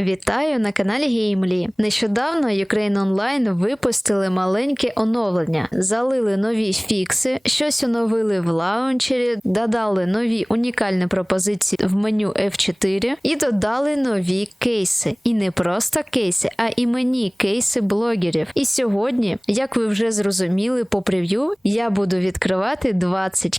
Вітаю на каналі Геймлі. Нещодавно Ukraine Online випустили маленьке оновлення, залили нові фікси, щось оновили в лаунчері, додали нові унікальні пропозиції в меню F4 і додали нові кейси. І не просто кейси, а іменні кейси блогерів. І сьогодні, як ви вже зрозуміли по прев'ю, я буду відкривати 20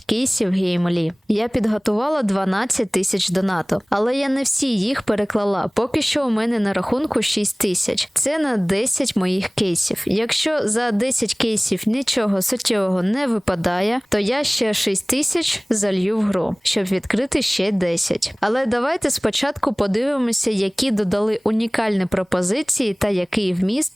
кейсів Геймлі. Я підготувала 12 тисяч донату, але я не всі їх переклала. Поки що мене на рахунку 6 тисяч. Це на 10 моїх кейсів. Якщо за 10 кейсів нічого суттєвого не випадає, то я ще 6 тисяч залью в гру, щоб відкрити ще 10. Але давайте спочатку подивимося, які додали унікальні пропозиції та який вміст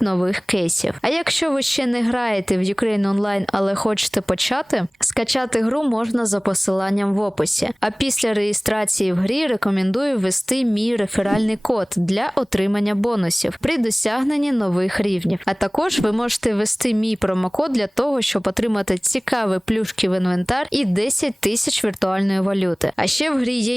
нових кейсів. А якщо ви ще не граєте в Ukraine Online, але хочете почати, скачати гру можна за посиланням в описі. А після реєстрації в грі рекомендую ввести мій реферальний код для отримання бонусів при досягненні нових рівнів. А також ви можете ввести мій промокод для того, щоб отримати цікаві плюшки в інвентар і 10 тисяч віртуальної валюти. А ще в грі є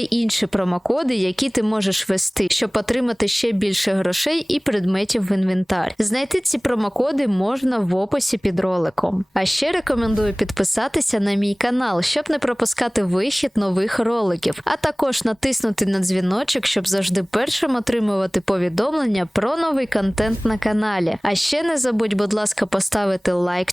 інші промокоди, які ти можеш ввести, щоб отримати ще більше грошей і предметів в інвентар. Знайти ці промокоди можна в описі під роликом. А ще рекомендую підписатися на мій канал, щоб не пропускати вихід нових роликів, а також натиснути на дзвіночок, щоб завжди першим отримувати повідомлення про новий контент на каналі. А ще не забудь, будь ласка, поставити лайк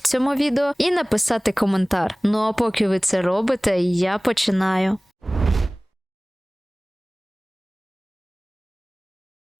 цьому відео і написати коментар. Ну а поки ви це робите, я починаю.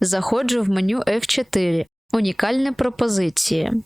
Заходжу в меню F4. Унікальні пропозиції.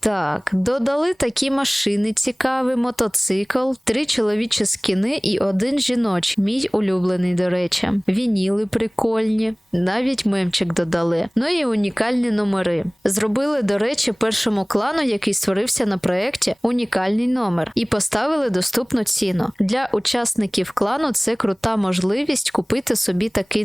Так, додали такі машини, цікавий мотоцикл, три чоловічі скіни і один жіночий, мій улюблений, до речі. Вініли прикольні, навіть мемчик додали. Ну і унікальні номери. Зробили, до речі, першому клану, який створився на проєкті, унікальний номер, і поставили доступну ціну. Для учасників клану це крута можливість купити собі такий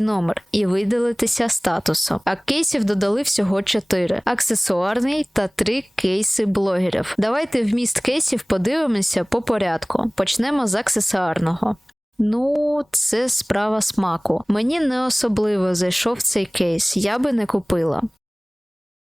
номер і виділитися статусом. А кейсів додали всього 4. аксесуарний та 3 кейси блогерів. Давайте вміст кейсів подивимося по порядку. Почнемо з аксесуарного. Ну, це справа смаку. Мені не особливо зайшов цей кейс, я би не купила.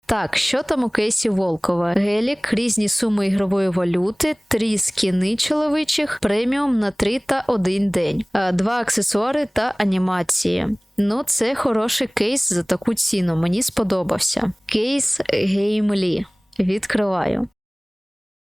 Так, що там у кейсі Волкова? Гелік, різні суми ігрової валюти, три скіни чоловічих, преміум на 3 та 1 день, два аксесуари та анімації. Ну, це хороший кейс за таку ціну, мені сподобався. Кейс Геймлі. Відкриваю.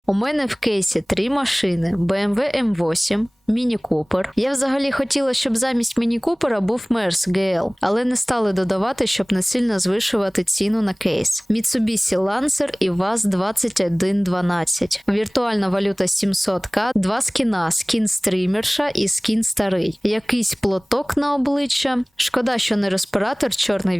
У мене в кейсі три машини: BMW M8, Міні Купер. Я взагалі хотіла, щоб замість Міні Купера був Мерс GL, але не стали додавати, щоб не сильно звишувати ціну на кейс. Mitsubishi Lancer і VAZ 2112. Віртуальна валюта 700к, два скіна, скін стрімерша і скін старий. Якийсь плоток на обличчя. Шкода, що не респіратор чорний,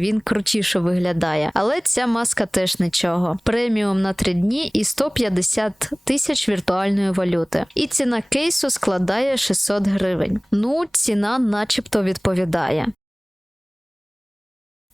він крутіше виглядає. Але ця маска теж нічого. Преміум на 3 дні і 150 тисяч віртуальної валюти. І ціна кейсу складає 600 гривень. Ну, ціна начебто відповідає.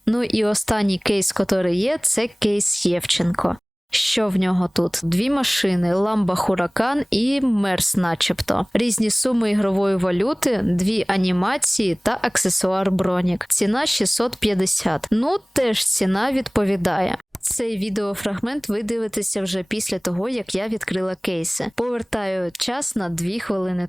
Ну і останній кейс, який є, це кейс Євченко. Що в нього тут? Дві машини, ламба Хуракан і Мерс, начебто, різні суми ігрової валюти, дві анімації та аксесуар Бронік. Ціна 650. Ну, теж ціна відповідає. Цей відеофрагмент ви дивитеся вже після того, як я відкрила кейси. Повертаю час на 2 хвилини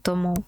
тому.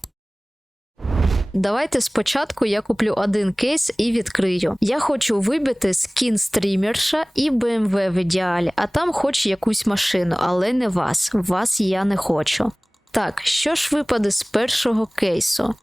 Давайте спочатку я куплю один кейс і відкрию. Я хочу вибити скін стрімерша і BMW в ідеалі, а там хоч якусь машину, але не вас. Вас я не хочу. Так, що ж випаде з першого кейсу?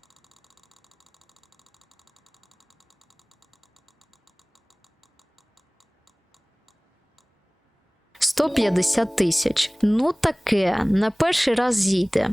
Сто п'ятдесят тисяч. Ну таке, на перший раз зійде.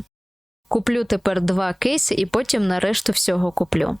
Куплю тепер два кейси і потім на решту всього куплю.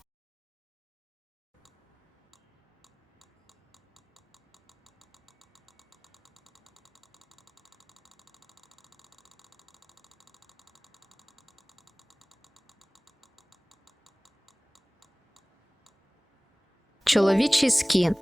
Чоловічий скін.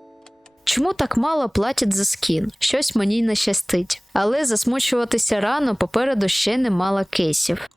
Чому так мало платять за скін? Щось мені не щастить. Але засмучуватися рано попереду ще немало кейсів.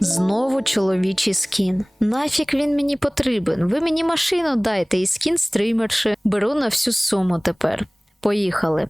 Знову чоловічий скін. Нафік він мені потрібен. Ви мені машину дайте і скін стримерши. Беру на всю суму тепер. Поїхали.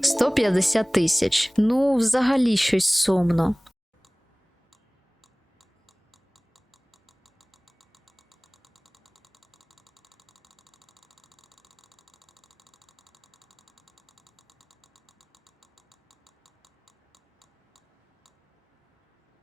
Сто п'ятдесят тисяч. Ну, взагалі щось сумно.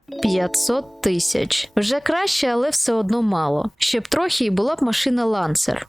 П'ятсот тисяч. Вже краще, але все одно мало. Ще б трохи і була б машина лансер.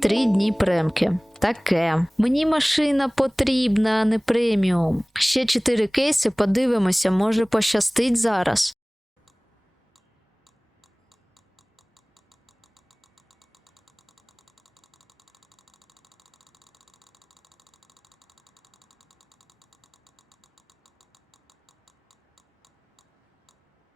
Три дні премки. Таке. Мені машина потрібна, а не преміум. Ще чотири кейси, подивимося, може пощастить зараз.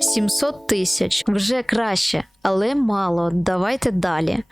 Сімсот тисяч вже краще, але мало. Давайте далі.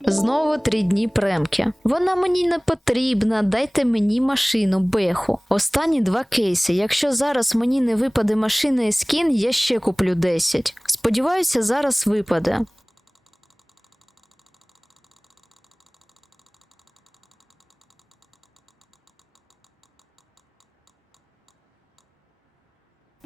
Знову три дні премки. Вона мені не потрібна, дайте мені машину, беху. Останні два кейси. Якщо зараз мені не випаде машина і скін, я ще куплю 10. Сподіваюся, зараз випаде.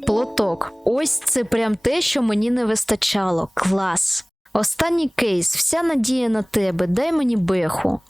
Плоток. Ось це прям те, що мені не вистачало. Клас. Останній кейс, вся надія на тебе, дай мені беху.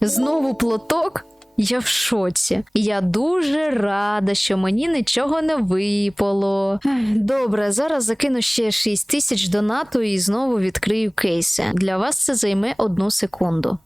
Знову плоток? Я в шоці. Я дуже рада, що мені нічого не випало. Добре, зараз закину ще 6 тисяч донату і знову відкрию кейси. Для вас це займе одну секунду.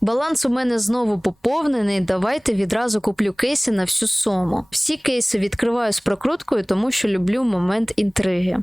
Баланс у мене знову поповнений. Давайте відразу куплю кейси на всю суму. Всі кейси відкриваю з прокруткою, тому що люблю момент інтриги.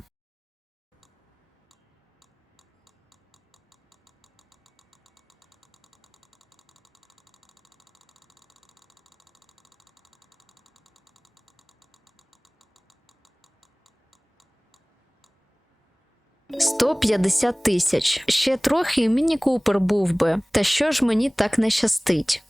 Сто п'ятдесят тисяч. Ще трохи і міні Купер був би. Та що ж мені так не щастить?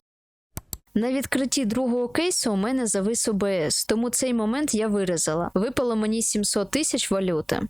На відкритті другого кейсу у мене завис ОБС, тому цей момент я вирізала. Випало мені 700 тисяч валюти.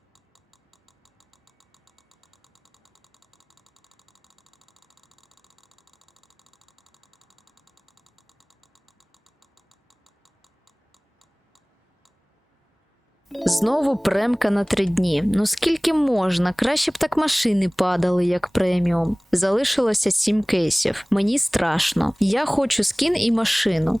Знову премка на три дні. Ну скільки можна? Краще б так машини падали, як преміум. Залишилося сім кейсів. Мені страшно. Я хочу скін і машину.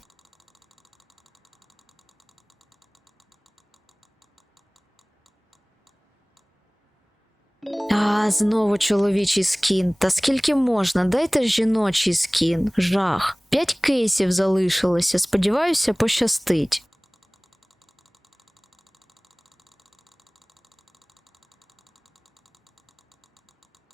А, знову чоловічий скін. Та скільки можна? Дайте жіночий скін. Жах. П'ять кейсів залишилося. Сподіваюся, пощастить.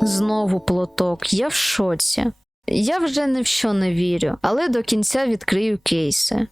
Знову плоток, я в шоці. Я вже ні в що не вірю, але до кінця відкрию кейси.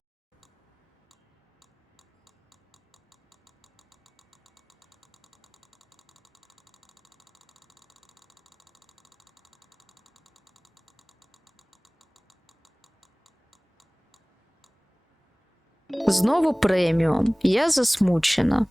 Знову преміум. Я засмучена.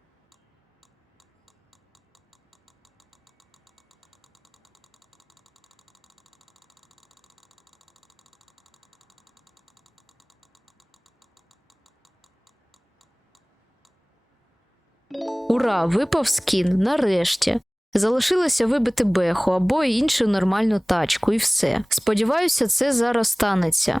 Випав скін, нарешті. Залишилося вибити беху або іншу нормальну тачку, і все. Сподіваюся, це зараз станеться.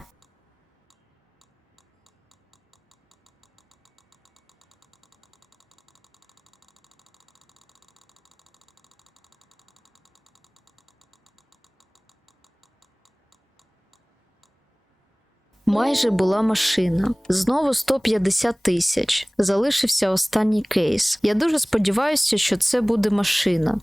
Майже була машина. Знову 150 тисяч. Залишився останній кейс. Я дуже сподіваюся, що це буде машина.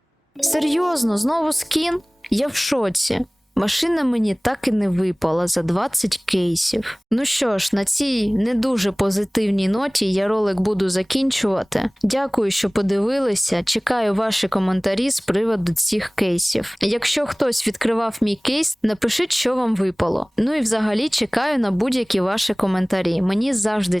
Серйозно, знову скін? Я в шоці. Машина мені так і не випала за 20 кейсів. Ну що ж, на цій не дуже позитивній ноті я ролик буду закінчувати. Дякую, що подивилися. Чекаю ваші коментарі з приводу цих кейсів. Якщо хтось відкривав мій кейс, напишіть, що вам випало. Ну і взагалі чекаю на будь-які ваші коментарі. Мені завжди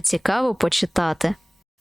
цікаво почитати.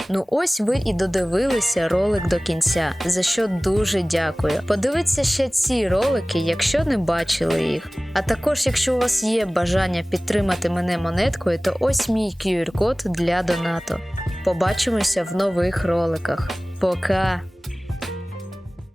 Ну ось ви і додивилися ролик до кінця, за що дуже дякую. Подивіться ще ці ролики, якщо не бачили їх. А також, якщо у вас є бажання підтримати мене монеткою, то ось мій QR-код для донату. Побачимося в нових роликах. Пока!